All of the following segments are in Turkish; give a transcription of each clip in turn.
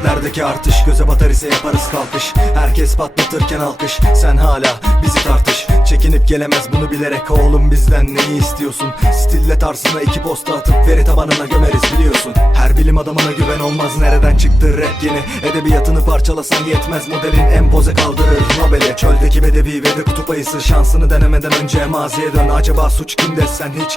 Ücretlerdeki artış Göze batar ise yaparız kalkış. Herkes patlatırken alkış Sen hala bizi tartış. Çekinip gelemez bunu bilerek. Oğlum bizden neyi istiyorsun? Stille tarzına iki posta atıp veri tabanına gömeriz biliyorsun. Her bilim adamına güven olmaz Nereden çıktı rap yeni? Edebiyatını parçalasan yetmez Modelin empoze kaldırır Nobel'e Çöldeki bedevi ve de kutup ayısı Şansını denemeden önce maziye dön. Acaba suç kimde? Sen hiç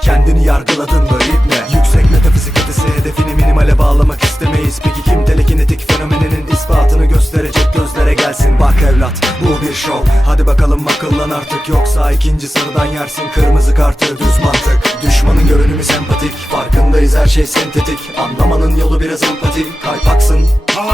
kendini yargıladın mı? İbne? Yüksek metafizik ötesi hedefini minimale bağlamak istemeyiz. Peki kim telekinetik fenomeninin gösterecek gözlere gelsin. Bak evlat bu bir şov. Hadi bakalım akıllan artık. Yoksa ikinci sarıdan yersin. Kırmızı kartı düz mantık. Düşmanın görünümü sempatik. Farkındayız her şey sentetik. Anlamanın yolu biraz empati Kaypaksın Hala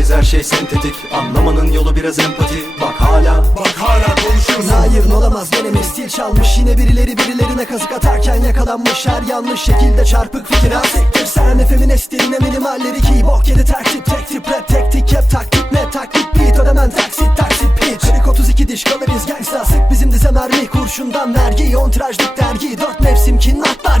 Farkındayız her şey sentetik. Anlamanın yolu biraz empati. Bak hala Bak hala konuşuyorsun Hayır olamaz. Gene stil çalmış. Yine birileri birilerine kazık atarken yakalanmış. Her yanlış şekilde çarpık fikir. Siktir. Sen efemin estiline minimalleri ki Bok yedi tertip tek tip rap tektik hep taktik ne taklit beat ödemen taksit taksit pitch. Kırık 32 diş kalırız gangsta. Sık bizim dize mermi Kurşundan vergi. On tirajlık dergi. Dört mevsim kinnatlar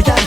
gergin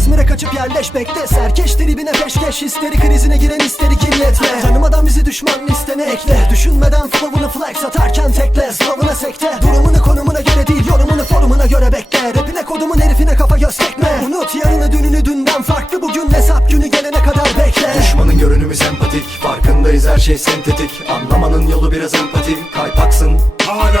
kaçıp yerleş bekle Serkeş tribine peşkeş histeri krizine giren histeri kirletme Tanımadan bizi düşman listene ekle. Düşünmeden flow'unu flex atarken tekle. Slovuna sekte. Durumunu konumuna göre değil yorumunu forumuna göre bekle. Rapine kodumun herifine kafa göz tekme. Unut yarını dününü dünden farklı. Bugün hesap günü gelene kadar bekle. Düşmanın görünümü sempatik. Farkındayız her şey sentetik. Anlamanın yolu biraz empati Kaypaksın Hala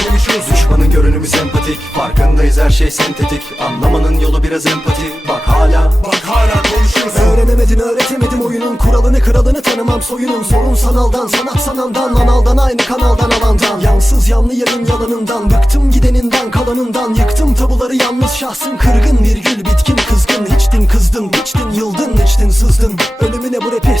konuşuyorsun Düşmanın görünümü sempatik Farkındayız her şey sentetik. Anlamanın yolu biraz empati. Bak hala Bak hala konuşuyorsun Öğrenemedin öğretemedim oyunun kuralını kralını tanımam soyunun. Sorun sanaldan sanat sanandan analdan aynı kanaldan alandan. Yansız yanlı yayın yalanından Bıktım gideninden kalanından. Yıktım tabuları yalnız şahsın kırgın Virgül bitkin kızgın. İçtin kızdın Biçtin yıldın içtin sızdın. Ölümüne bu rapi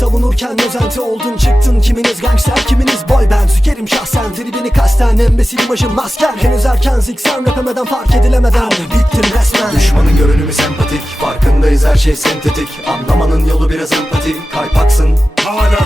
savunurken özenti oldun Çıktın. Kiminiz gangster kiminiz boy ben Sükerim şahsen. Tribini kasten Embesil imajım masker. Henüz erken ziksen rapemeden fark edilemeden. Bittim resmen. Düşmanın görünümü sempatik. Farkındayız her şey sentetik. Anlamanın yolu biraz empati Kaypaksın. Hala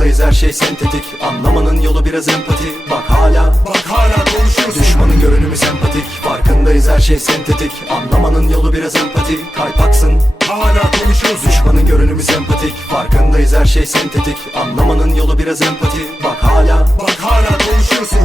Farkındayız her şey sentetik. Anlamanın yolu biraz empati. Bak hala Bak hala konuşuyorsun. Düşmanın görünümü sempatik. Farkındayız her şey sentetik. Anlamanın yolu biraz empati. Kaypaksın Hala konuşuyorsun. Düşmanın görünümü sempatik. Farkındayız her şey sentetik. Anlamanın yolu biraz empati. Bak hala. Bak hala konuşuyorsun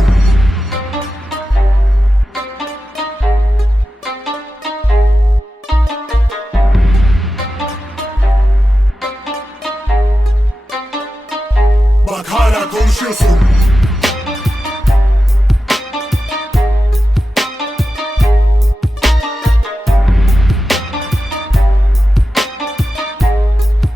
shizzle.